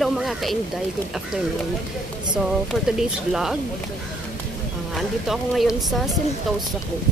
Hello mga kainday, good afternoon. So, for today's vlog, ah, andito ako ngayon sa Sentosa Cove.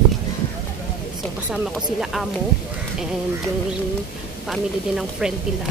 So, kasama ko sila amo and yung family din ng friend nila.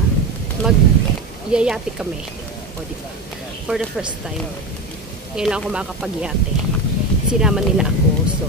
Mag-yayate kami. O, di ba? For the first time. Ngayon lang ako makakapagyate. Sinama nila ako. So,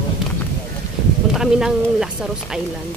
punta kami ng Lazarus Island.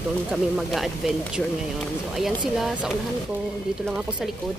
Doon kami mag-adventure ngayon. So, ayan sila sa unahan ko. Dito lang ako sa likod.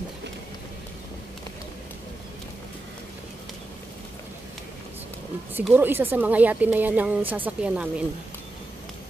Siguro isa sa mga yate na yan ng sasakyan namin.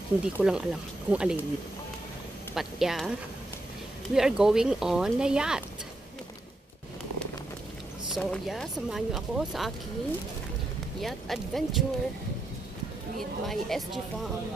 Hindi ko lang alam kung alin. But yeah, we are going on a yacht. So yeah, samahan nyo ako sa aking yacht adventure with my SG farm.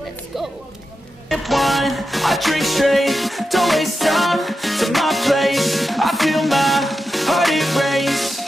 Let's go! wine, I drink straight. Don't waste time to my place. I feel my heart erase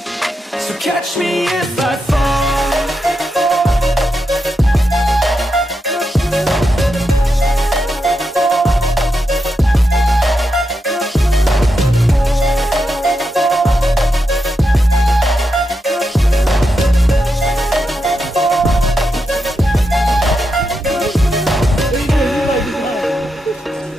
So catch me if I fall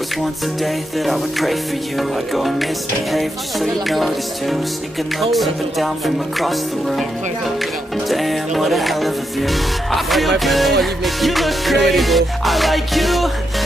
was once a day that I would pray for you. I'd go and misbehave just so you'd notice too. Sneaking looks up and down from across the room. Damn, what a hell of a view. I feel good, you look great. I like you,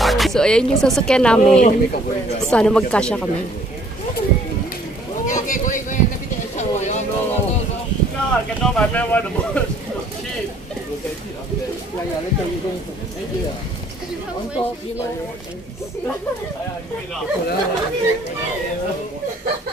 I So, ayan yung sasakyan namin. Sana magkasya kami.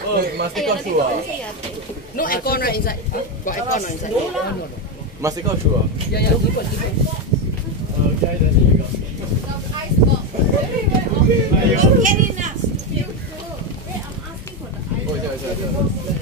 Oh, masih kau shoe ah? No aircon right inside. Got aircon right inside. Masih kau shoe ah? Yeah, yeah, you got different. Okay, then here we go. Oh, yeah, yeah, yeah.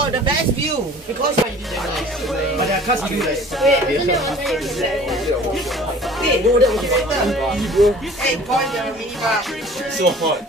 Got the best view because But I can't see this. hey, point the minibar. So hot.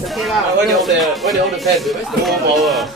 Okay lah. Why they on the why they on the fan? Where's the more power?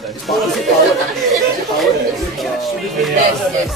Yes, yes.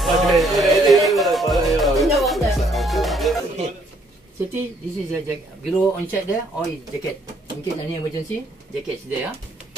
Safety, this is your jacket. Below on check there, or is jacket. In case any emergency, jacket is there.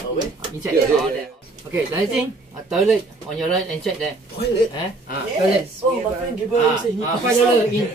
Oh, where? Inside Yeah, there, yeah, all yeah. there. Okay, last thing, a toilet on your right and check there. Toilet? Eh? Ah, toilet. Oh, my friend Gabriel Ah, said he ah, five dollar in.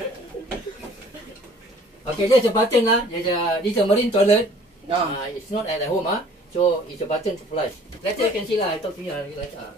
Okay, there's a button lah. There's a this a marine toilet. Ah. Ah, it's not at the home ah. So it's a button to flush. Later you can see lah. I talk to you lah. Like, ah.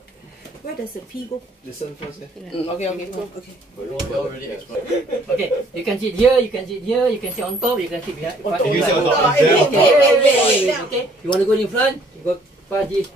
Where does the pee go? Listen first, eh? Mm, okay, okay, go. Okay. We already explored. Okay, you can sit here, you can sit here, you can sit on top, you can sit behind. On top. You can sit on top. Ah, eh, wait, wait, wait, wait, wait. Okay, you want to go in front? You go past this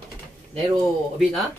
narrow a bit, huh?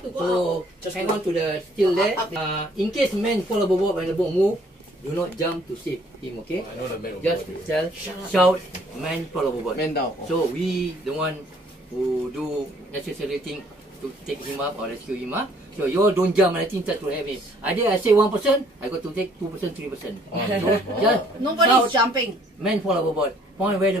So hang on to the steel there. Uh, in case man fall overboard when the boat move, do not jump to save him. Okay? I know the man Just tell, shout, man fall overboard. Man down. So we the one who do necessary thing to take him up or rescue him up. So you all don't jump and I think start to have him. Either I say one person, I got to take two person, three person. So just Nobody's shout, jumping. man fall overboard. Point where the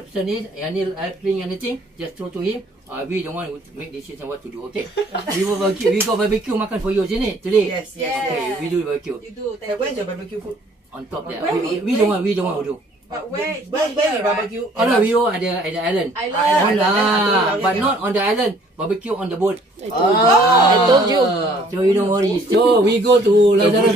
person is, any airplane, anything, just throw to him. Uh, we the one who make decision what to do. Okay. we will barbecue. We got barbecue makan for you, isn't it? Today. Yes, yes, Okay, yes. we do barbecue You do. Where's your barbecue food? on top there. Where We, we- we the one, we the one who do. But where? Where, where we barbecue? Oh no, we go at the at the island. Island. Island. ah, Island. but not on the island. Barbecue on the boat. I told you. I told you. So you don't worry. So we go to Lazarus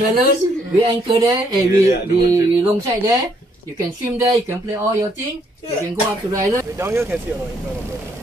Island. We anchor there. Eh, we we we alongside there. You can swim there. You can play all your thing. You can go up to the island. Down here can see or not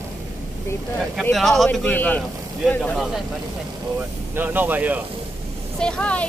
in front of the Later, Captain, later how, how to go in we- front? ah? Yeah, jump down. Oh, what? No, not by here. Say hi.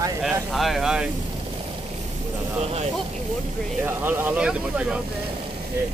Eh, hi, hi. Hope you won't break. Yeah, how, how long is the barbecue? ah? Eh,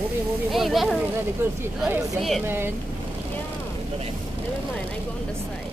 Move in, move in, Hey, move let in. her- Let the girl sit. let her Ayo, sit. Yeah. Never mind. I go on the side.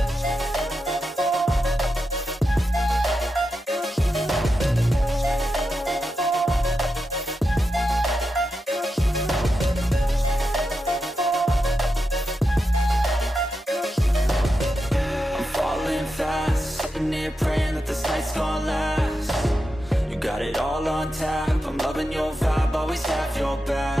Tap, I'm loving your vibe, always have your back.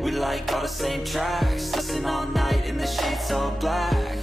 We like all the same tracks, listen all night in the sheets all black.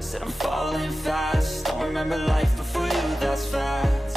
Said I'm falling fast, don't remember life before you, that's fact.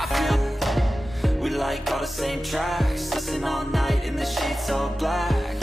I feel we like all the same tracks, listen all night in the sheets all black.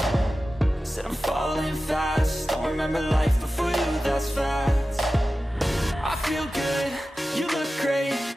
Said I'm falling fast Don't remember life before you, that's fact I feel good, you look great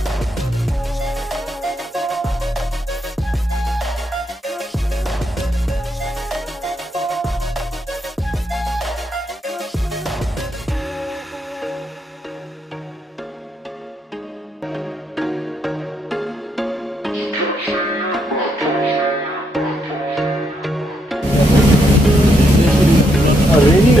A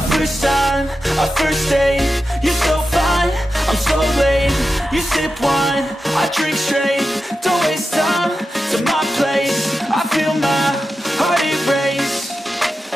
first time, a first date. You're so fine, I'm so late. You sip wine, I drink straight. Don't waste time to my place. I feel my heart erase.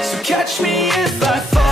So catch me if I fall.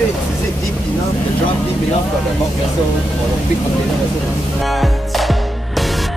Is it deep enough, the deep enough for the vessel for the big container vessel?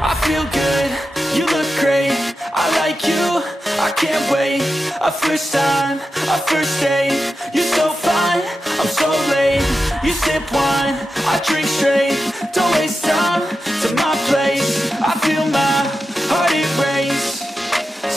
I feel good, you look great. I like you, I can't wait. A first time, a first date. You're so fine, I'm so late. You sip wine, I drink straight. Don't waste time to my place. I feel my heart erase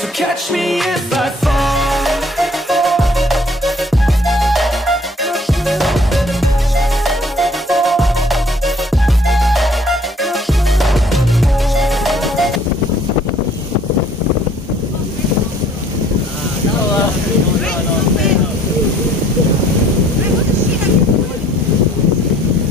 So catch me if I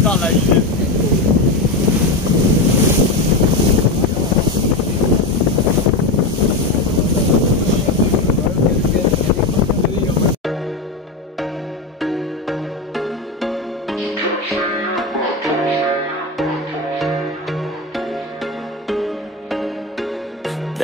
There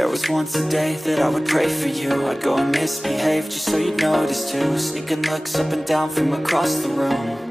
was once a day that I would pray for you. I'd go and misbehave just so you'd notice too. Sneaking looks up and down from across the room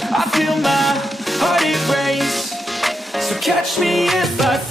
catch me if I